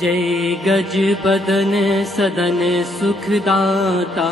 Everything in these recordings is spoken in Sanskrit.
जय गज बदन सदन सुखदाता।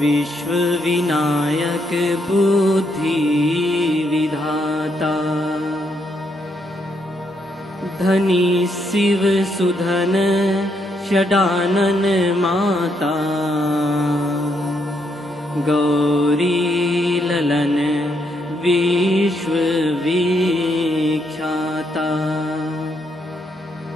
विश्व विनायक बुद्धि विधाता धनी शिव सुधन षडानन माता। गौरी ललन विश्व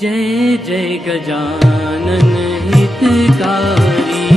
जय जय गजानन हितकारी।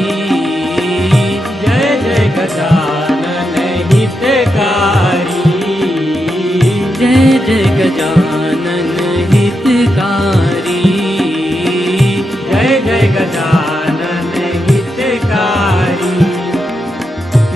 जय जय गजानन हितकारी। जय जय गजानन हितकारी। जय जय गजानन हितकारी।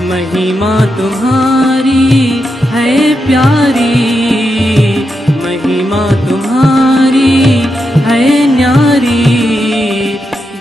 महिमा तुम्हारी है प्यारी।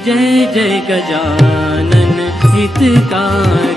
जय जय गजानन हितकारी